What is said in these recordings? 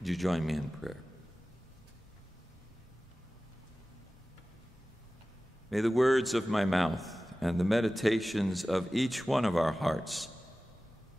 Would you join me in prayer? May the words of my mouth and the meditations of each one of our hearts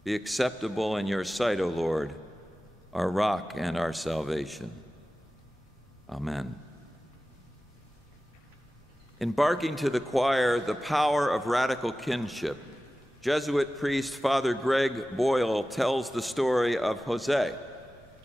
be acceptable in your sight, O Lord, our rock and our salvation. Amen. In Barking to the Choir, The Power of Radical Kinship, Jesuit priest Father Greg Boyle tells the story of Jose,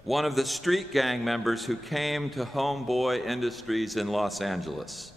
one of the street gang members who came to Homeboy Industries in Los Angeles.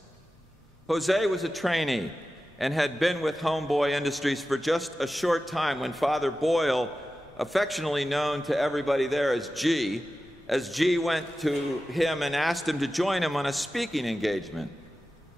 Jose was a trainee and had been with Homeboy Industries for just a short time when Father Boyle, affectionately known to everybody there as G, as G went to him and asked him to join him on a speaking engagement.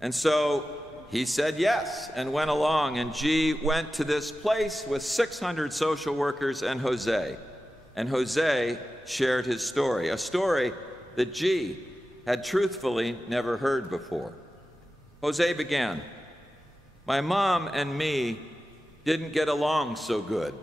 And so he said yes and went along. And G went to this place with 600 social workers and Jose. And Jose shared his story, a story that G had truthfully never heard before. Jose began My mom and me didn't get along so good.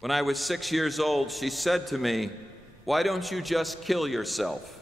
When I was six years old, she said to me, Why don't you just kill yourself?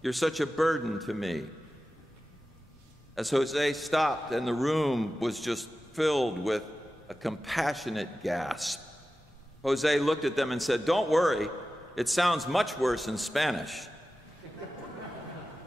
You're such a burden to me. As Jose stopped and the room was just filled with a compassionate gasp, Jose looked at them and said, Don't worry, it sounds much worse in Spanish.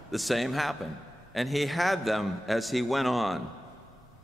the same happened, and he had them as he went on.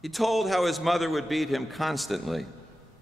He told how his mother would beat him constantly,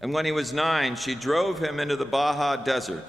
and when he was nine, she drove him into the Baja Desert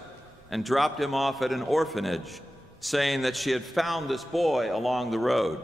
and dropped him off at an orphanage, saying that she had found this boy along the road.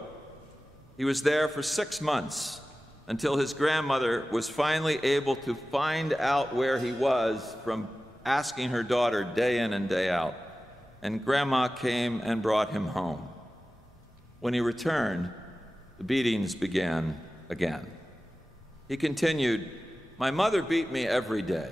He was there for six months until his grandmother was finally able to find out where he was from asking her daughter day in and day out. And grandma came and brought him home. When he returned, the beatings began again. He continued, My mother beat me every day,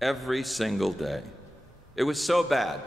every single day. It was so bad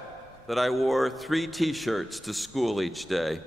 that I wore three t shirts to school each day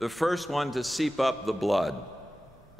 the first one to seep up the blood,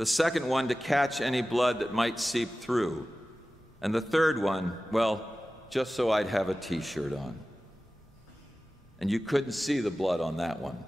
the second one to catch any blood that might seep through, and the third one, well, just so I'd have a t shirt on. And you couldn't see the blood on that one.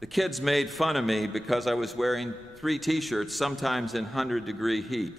The kids made fun of me because I was wearing three t shirts, sometimes in 100 degree heat.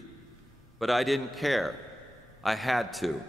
But I didn't care. I had to.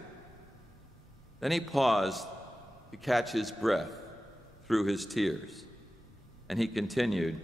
Then he paused to catch his breath through his tears. And he continued,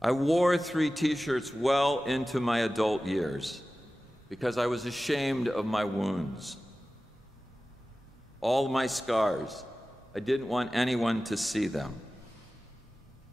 I wore three t shirts well into my adult years because I was ashamed of my wounds. All my scars, I didn't want anyone to see them.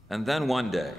And then one day,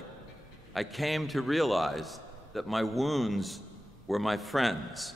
I came to realize that my wounds were my friends.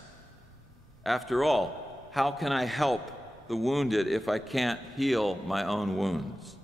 After all, how can I help the wounded if I can't heal my own wounds?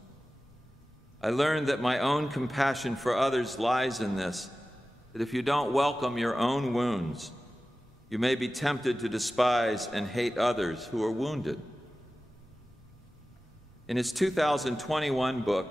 I learned that my own compassion for others lies in this that if you don't welcome your own wounds, you may be tempted to despise and hate others who are wounded. In his 2021 book,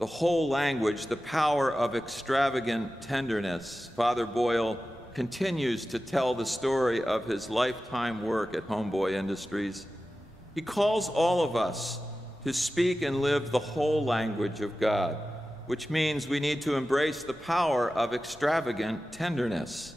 The Whole Language, The Power of Extravagant Tenderness, Father Boyle continues to tell the story of his lifetime work at Homeboy Industries. He calls all of us to speak and live the whole language of God, which means we need to embrace the power of extravagant tenderness.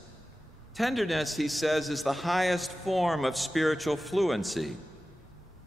Tenderness, he says, is the highest form of spiritual fluency.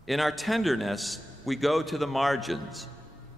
In our tenderness, we go to the margins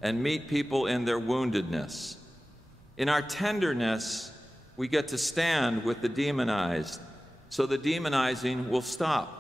and meet people in their woundedness. In our tenderness, we get to stand with the demonized so the demonizing will stop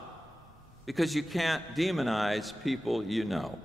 because you can't demonize people you know.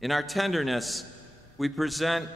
In our tenderness, we present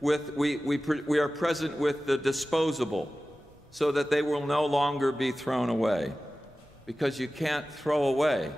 with, we, we, we are present with the disposable so that they will no longer be thrown away because you can't throw away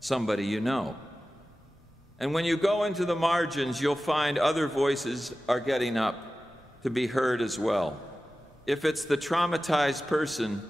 somebody you know. And when you go into the margins, you'll find other voices are getting up to be heard as well. If it's the traumatized person,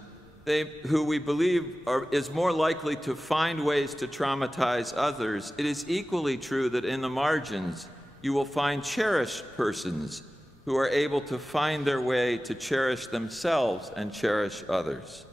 they, who we believe are, is more likely to find ways to traumatize others, it is equally true that in the margins you will find cherished persons who are able to find their way to cherish themselves and cherish others.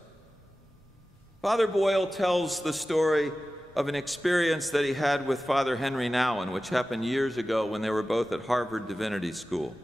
Father Boyle tells the story of an experience that he had with Father Henri Nouwen, which happened years ago when they were both at Harvard Divinity School.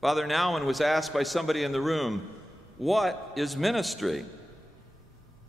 Father Nouwen was asked by somebody in the room, What is ministry?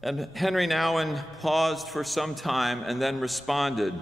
And Henri Nouwen paused for some time and then responded,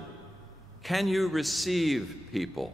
Can you receive people?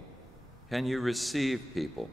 Can you receive people?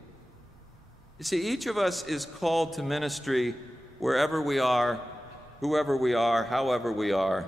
You see, each of us is called to ministry wherever we are, whoever we are, however we are.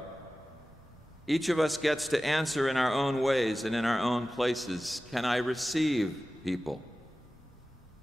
Each of us gets to answer in our own ways and in our own places Can I receive people?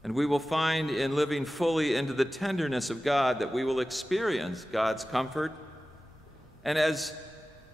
And we will find in living fully into the tenderness of God that we will experience God's comfort. And as,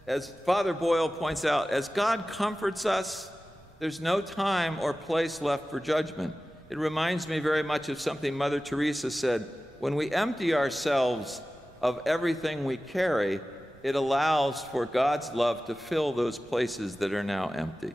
as Father Boyle points out, as God comforts us, there's no time or place left for judgment. It reminds me very much of something Mother Teresa said when we empty ourselves of everything we carry, it allows for God's love to fill those places that are now empty.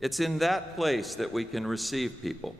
It's in that place that we can receive people.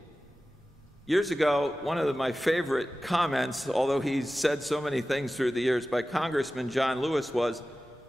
Years ago, one of my favorite comments, although he's said so many things through the years, by Congressman John Lewis was,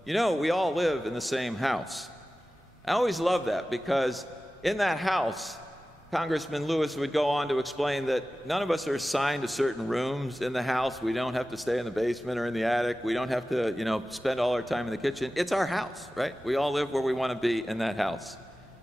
You know, we all live in the same house. I always love that because in that house, Congressman Lewis would go on to explain that none of us are assigned to certain rooms in the house. We don't have to stay in the basement or in the attic. We don't have to, you know, spend all our time in the kitchen. It's our house, right? We all live where we want to be in that house.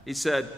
He said,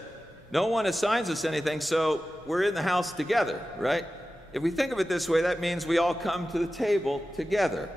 no one assigns us anything, so we're in the house together, right? If we think of it this way, that means we all come to the table together.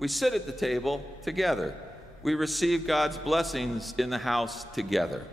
We sit at the table together. We receive God's blessings in the house together.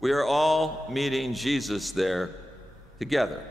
We are all meeting Jesus there together.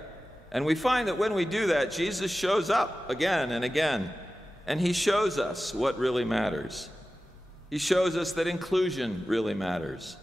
And we find that when we do that, Jesus shows up again and again, and he shows us what really matters. He shows us that inclusion really matters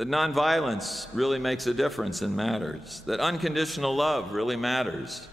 that nonviolence really makes a difference and matters, that unconditional love really matters,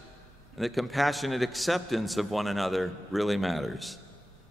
and that compassionate acceptance of one another really matters.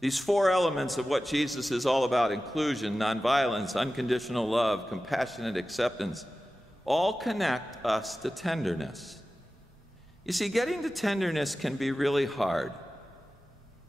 These four elements of what Jesus is all about inclusion, nonviolence, unconditional love, compassionate acceptance all connect us to tenderness. You see, getting to tenderness can be really hard.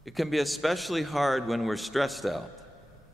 It can be especially hard when we're stressed out,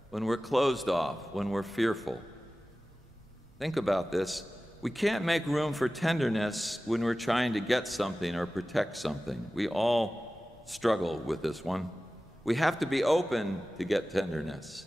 when we're closed off, when we're fearful. Think about this. We can't make room for tenderness when we're trying to get something or protect something. We all struggle with this one. We have to be open to get tenderness.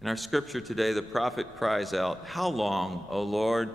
In our scripture today, the prophet cries out, How long, O Lord?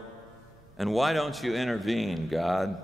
And why don't you intervene, God?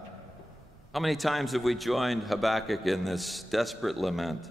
How many times have we joined Habakkuk in this desperate lament?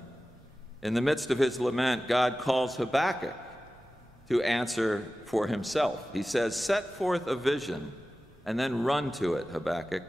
In the midst of his lament, God calls Habakkuk to answer for himself. He says, Set forth a vision and then run to it, Habakkuk.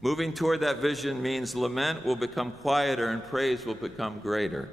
Moving toward that vision means lament will become quieter and praise will become greater.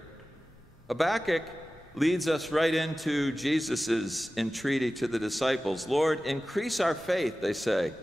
Habakkuk leads us right into Jesus' entreaty to the disciples Lord, increase our faith, they say.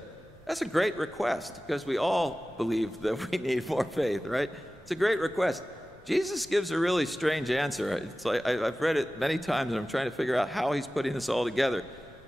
That's a great request because we all believe that we need more faith, right? It's a great request. Jesus gives a really strange answer. Like, I, have read it many times and I'm trying to figure out how he's putting this all together.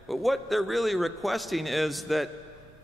But what they're really requesting is that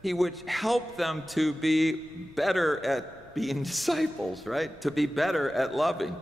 he would help them to be better at being disciples, right? To be better at loving,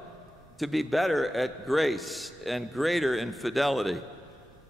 to be better at grace and greater in fidelity.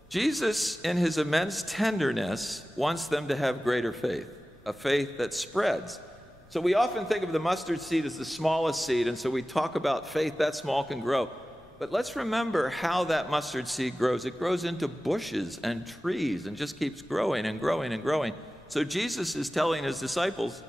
Jesus, in his immense tenderness, wants them to have greater faith, a faith that spreads so we often think of the mustard seed as the smallest seed, and so we talk about faith that small can grow. But let's remember how that mustard seed grows. It grows into bushes and trees and just keeps growing and growing and growing. So Jesus is telling his disciples,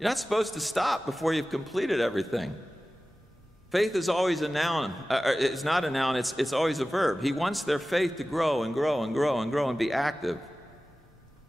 you're not supposed to stop before you've completed everything. Faith is always a noun. Uh, uh it's not a noun, it's, it's always a verb. He wants their faith to grow and grow and grow and grow and be active.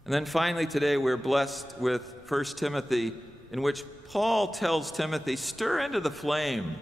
And then finally, today, we're blessed with 1 Timothy in which Paul tells Timothy, stir into the flame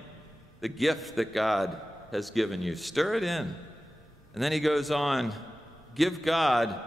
the gift that God has given you. Stir it in. And then he goes on, give God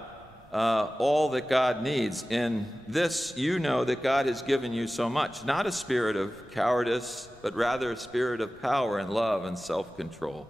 uh, all that God needs. In this, you know that God has given you so much, not a spirit of cowardice, but rather a spirit of power and love and self control.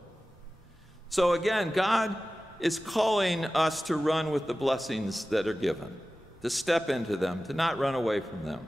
So again, God is calling us to run with the blessings that are given, to step into them, to not run away from them.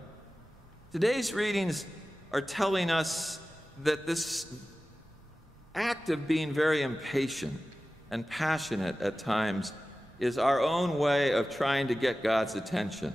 Today's readings are telling us that this act of being very impatient and passionate at times is our own way of trying to get God's attention.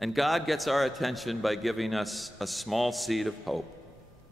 And God gets our attention by giving us a small seed of hope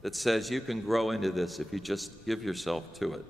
that says you can grow into this if you just give yourself to it.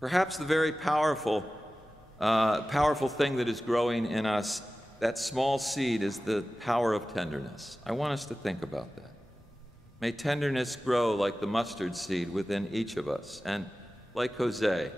Perhaps the very powerful, uh, powerful thing that is growing in us, that small seed, is the power of tenderness. I want us to think about that. May tenderness grow like the mustard seed within each of us. And like Jose,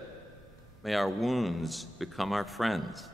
may our wounds become our friends.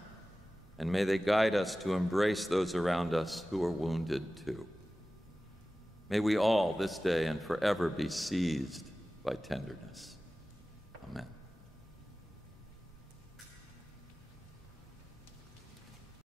And may they guide us to embrace those around us who are wounded too. May we all this day and forever be seized by tenderness.